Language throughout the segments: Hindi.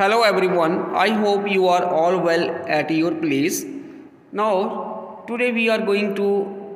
Hello everyone, I hope you are all well at your place. Now, today we are going to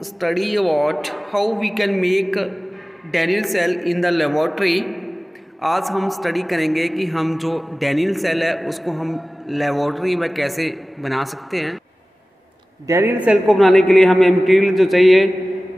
study about how we can make Daniel cell in the laboratory. आज हम स्टडी करेंगे कि हम जो डैनियल सेल है उसको हम लेबॉर्ट्री में कैसे बना सकते हैं डैनियल सेल को बनाने के लिए हमें मटेरियल जो चाहिए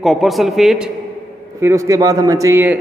कॉपर सल्फेट फिर उसके बाद हमें चाहिए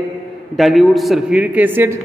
डाइल्यूट सल्फ्यूरिक एसिड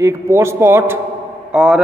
एक पोर स्पॉट और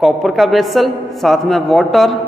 कॉपर का वेसल साथ में वाटर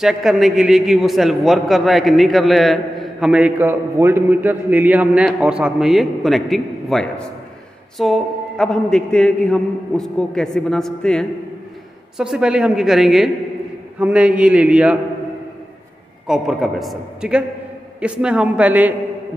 चेक करने के लिए कि वो सेल वर्क कर रहा है कि नहीं कर रहा है। हमें एक वोल्ट मीटर ले लिया हमने और साथ में ये कनेक्टिंग वायर्स सो so, अब हम देखते हैं कि हम उसको कैसे बना सकते हैं। सबसे पहले हम क्या करेंगे? हमने ये ले लिया कॉपर का वेसल ठीक है? इसमें हम पहले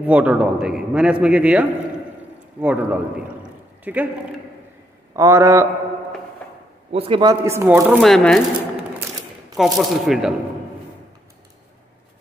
वाटर डाल देंगे। मैंने इसमें क्या किया? वाटर डाल दिया ठीक है? और उसके बाद इस वाटर में मैं कॉपर सल्फेट डालूँगा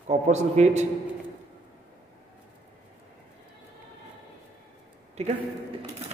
कॉपर सल्फेट ठीक है?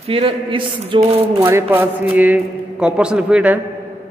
फिर इस जो हमारे पास ये कॉपर सल्फेट है,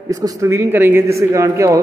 इसको स्टीलिंग करेंगे, जिसके कारण क्या हो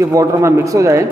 ये वाटर में मिक्स हो जाए।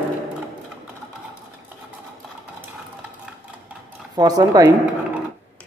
फॉर सम टाइम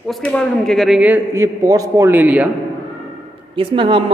उसके बाद हम क्या करेंगे? ये पोर्स पोल ले लिया। इसमें हम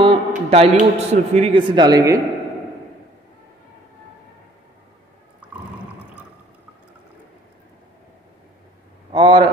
डाइल्यूट सल्फ्यूरिक एसिड डालेंगे। और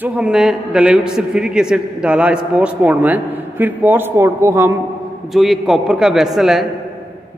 जो हमने डाइल्यूट सल्फ्यूरिक एसिड डाला इस पोर्स पोर्ट में, फिर पोर्स पोर्ट को हम, जो ये कॉपर का वेसल है,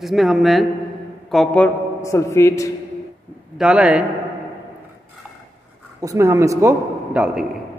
जिसमें हमने कॉपर सल्फेट डाला है, उसमें हम इसको डाल देंगे।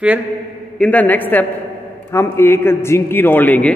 फिर इन द नेक्स्ट स्टेप हम एक जिंक की रॉड लेंगे।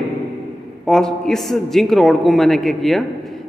और इस जिंक रॉड को मैंने क्या किया?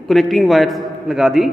कनेक्टिंग वायर लगा दी।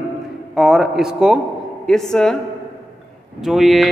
और इसको इस, जो ये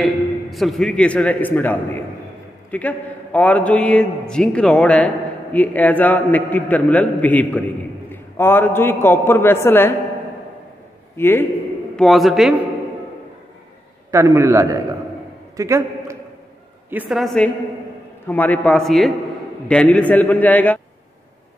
सल्फ्यूरिक एसिड है, इसमें डाल दिया। ठीक है? और जो ये जिंक रॉड है, ये as a negative terminal behave करेगी। और जो ये कॉपर वेसल है, ये पॉजिटिव टर्मिनल आ जाएगा। ठीक है? इस तरह से हमारे पास ये डैनियल सेल बन जाएगा।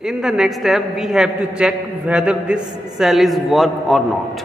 In the next step we have to check whether this cell is work or not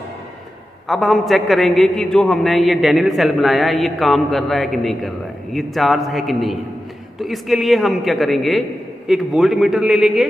अब हम चेक करेंगे कि जो हमने ये डैनियल सेल बनाया है ये काम कर रहा है कि नहीं कर रहा है? ये चार्ज है कि नहीं है? तो इसके लिए हम क्या करेंगे? एक वोल्ट मीटर ले लेंगे,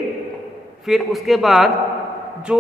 फिर उसके बाद जो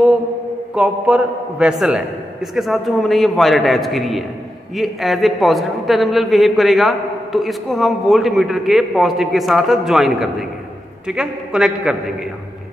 कॉपर वेसल है, इसके साथ जो हमने ये वायर अटैच करी है ये as a positive terminal behave करेगा तो इसको हम वोल्ट मीटर के पॉजिटिव के साथ ज्वाइन कर देंगे, ठीक है? कनेक्ट कर देंगे यहाँ पे।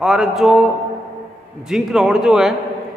और जो जिंक रॉड जो है,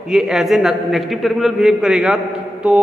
ये as a negative terminal behave करेगा तो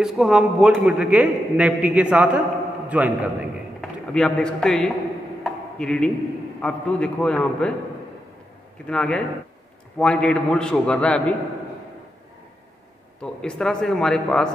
इसको हम वोल्ट मीटर के नेगेटिव के साथ ज्वाइन कर देंगे। अभी आप देख सकते हो ये ये रीडिंग अप टू देखो यहाँ पे, कितना आ गया है? पॉइंट एट वोल्ट शो कर रहा है अभी। तो इस तरह से हमारे पास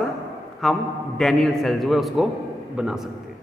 हम डैनियल सेल जो है उसको बना सकते हैं।